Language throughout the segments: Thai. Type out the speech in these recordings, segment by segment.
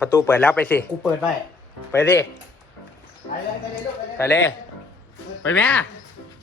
ประตูเปิดแล้วไปสิ กูเปิดไว้ไปดิ ไปเลยไปเลยลูกไปเลยไปเลย ไปแม่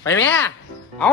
ไปแม่ เอา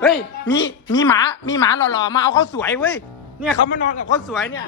เฮ้ย มีมีหมา มีหมาหล่อๆ มาเอาเขาวสวยเว้ย เนี่ยเขามานอนกับเขาวสวยเนี่ย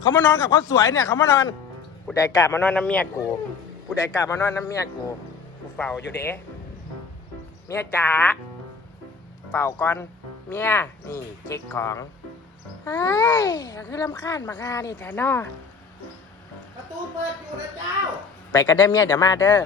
เขามานอนกับเขาวสวยเนี่ยเขามานอน ผู้ใดกล้ามานอนน้ำเมียกู ผู้ใดกล้ามานอนน้ำเมียกู กูเฝ้าอยู่เด้เมียจ๋าเฝ้าก่อน เมีย นี่เช็คของ เฮ้ยคือลำคาญมาค่ะนี่แต่นอ ประตูเปิดอยู่นะเจ้า ไปกันเด้อเมียเดี๋ยวมาเด้อ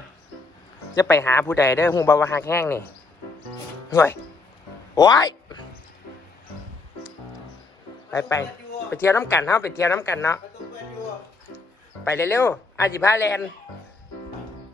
จะไปหาผู้ใดเด้อหูบาวาหักแห้งนี่เฮ้ยโอ้ยไปไปไปเที่ยวน้ำกันเนาะไปเที่ยวน้ำกันเนาะประตูเปิดอยู่ ไปเร็วๆอาจิพาแลนด์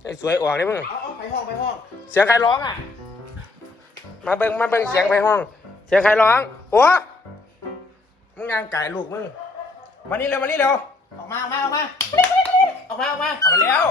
ไอ้สวยออกเลยมึงเอาเอาไปห้องไปห้อง เสียงใครร้องอะ มาเบิ่งมาเบิ่งเสียงไปห้อง เสียงใครร้องโอ้มึงยางไก่ลูกมึงมานี่เร็วมานี่เร็ว ออกมาออกมาออกมาออกมาออกมาออกมาเร็ว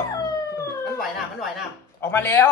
มันไหวน้ำมันไหวน้ออกมาเร็ว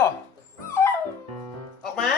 ำออกมา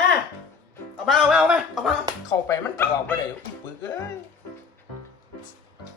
ออกมาออกมาออกมาออกมา เข้าไปมันออกไปได้อีปึกเอ้ย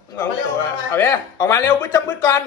มึงเอาตัวมาเอาเว้ยออกมาเร็วบึ้ดจำบึ้ดก่อน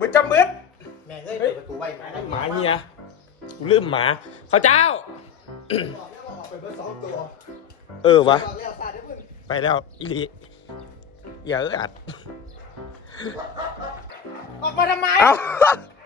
บึ้ดจำบึ้ดแม่งเอ้ยเปิดประตูไว้มาได้หมาเฮียกูลืมหมาเขาเจ้า บอกแล้วว่าออกไปเบอร์สองตัวเออวะ บอกแล้วซาเดี๋ยวมึงไปแล้วอีหลีอย่าเอออัด ออกมาทำไม เอา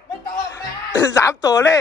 ไม่ต้องออกมาสามตัวเลย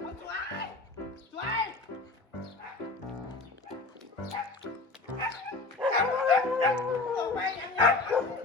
เอาสวยสวยออกไปยังไง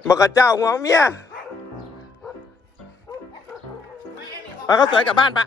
บอกกับเจ้าหัวเมียไม่ให้นี่ออกไปเขาสวยกลับบ้านปะ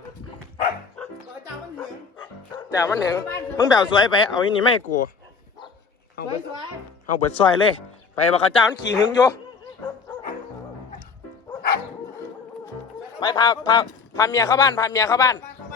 บอกเจ้ามันเหมือนแต่มันถึงมึงแบวสวยไป เอาอีนี่ไม่ให้กูเอาสวเบิยดสวยเอาเบิดซอยเลย ไปบอกกับเจ้ามันขี่หึงอยู่ ไปพาพาพาเมียเข้าบ้านพาเมียเข้าบ้านอกเจ้า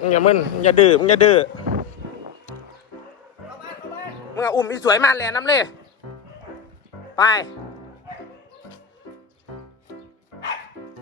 มึงอย่ามึนมึงอย่าดื้อมึงอย่าดื้อมึงเอาอุ้มอีสวยมาแลน้ำเลยไป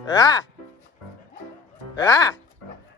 เออ เออ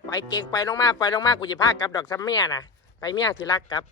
ไปเก่งไปลงมาไปลงมากูจะพากับดอกซัมเมียนะไปเมียที่รักกับ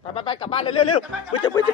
ไปไปไปกลับบ้านเร็วเร็วเร็วไปจะไปจะ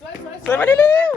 สวยสวยสวยมาเร็ว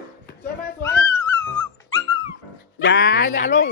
อย่าอย่าลง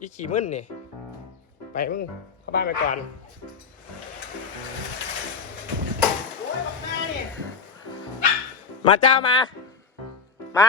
อีขี่มึนนี่ ไปมึงเข้าบ้านไปก่อนโอ้ยบอกหน้านี่มาเจ้ามา มา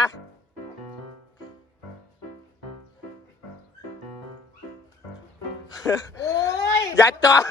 โอ้ยอย่าจอง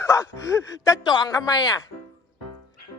จะจองทำไมอะ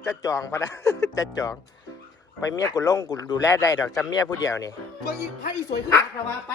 จะจองพะนะ จะจอง ไปเมียกูลงกูดูแลได้ดอกจำเมียผู้เดียวนี่เบอร์อีถ้าอีสวยขึ้นหนักแต่ว่าไป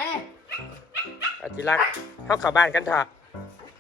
เอาจิรักเข้าเข้าบ้านกันเถอะ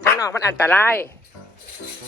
ทางนอกมันอันตราย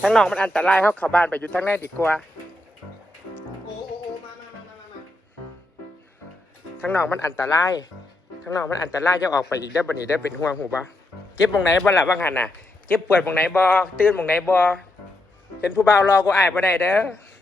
ทางนอกมันอันตรายเข้าเข้าบ้านไปอยู่ทางในดีกว่าโอ้โอ้โอ้มามามามามามาทางนอกมันอันตรายทางนอกมันอันตรายจะออกไปอีกได้อบันนี้ได้อเป็นห่วงหูบ่เจ็บตรงไหนบ่ล่ะว่างหันน่ะเจ็บปวดตรงไหนบ่ตื่นตรงไหนบ่เป็นผู้บ่าวรอกูอายบ่ได้เด้อโ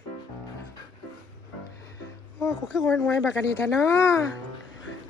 อ้กูคือวนไว้บักกะดีแท้เนาะ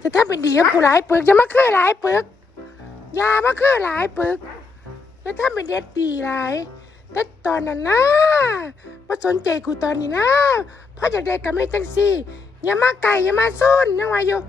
จะถ้าเป็นดีกับกูหลายปึกจะมาคือหลายปึกยามาคือหลายปึกจะถ้าเป็นเด็ดปีหลายแต่ตอนนั้นนะมาสนใจกูตอนนี้นะพราะอยากได้กับไม่จังซี่อย่ามาไก่อย่ามาซุนยังไงอยู่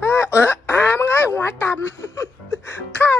เออเอออามึงให้หัวต่ำข้า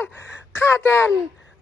ข้าแดน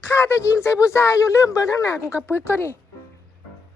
ข้าจะยิงใส่ผู้ชายอยู่ลืมเบอร์ทั้งหน้ากูกับปึกก็นี่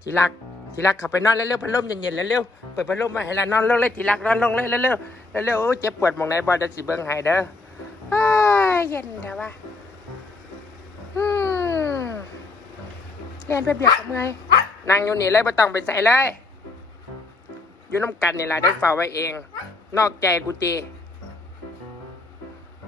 ทีรัก ทีรักขับไปนอนเร็วๆพัดลมเย็นๆเร็วๆเปิดพัดลมมาให้ละนอนลงเลยทีรักนอนลงเลยเร็วๆเร็วๆโอ้ยเจ็บปวดหมองไหนบอลจะสิเบิ้งให้เด้อเอ้ยเย็นเถอะวะอืมเรียนไปเบียกกับเมื่อยนั่งอยู่นี่เลยไม่ต้องไปใส่เลยอยู่น้ำกันนี่แหละได้ฝ่าไว้เอง นอกใจกูตี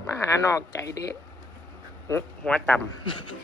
มาหานอกใจเด้อื้อหัวต่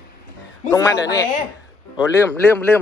ำลงมาเดี๋ยวนี้โอ้ลืมลืมลืม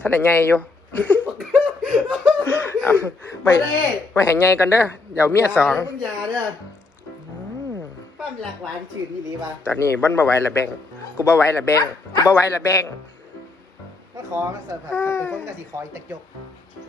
ท่านไหนใหญ่อยู่ เอาไปไปเลยไปให้ใหญ่ก่อนเด้อเดี๋ยวเมียสองมึงอยาเด้ออืมป้ามหลักหวานชื่นนี่ดีป่ะตอนนี้บ้านบ่ไหวละแบงกูบ่ไหวละแบงกูบ่ไหวละแบงก็ขอมาเสิร์ฟผัดเป็นคนกะสิขออีกตะจก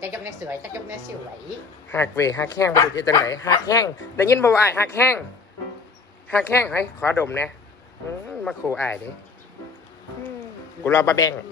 ตะจกเนี่ยสวยตะจกเนี่ยสวยหักเวยหักแห้งไปดูที่จังไหนหักแห้งได้ยินบ่ว่าอ้ายหักแห้งหักแห้งเฮ้ยขอดมนะอืมมาขู่อ้ายดิอืมกูรอบ่แบงอื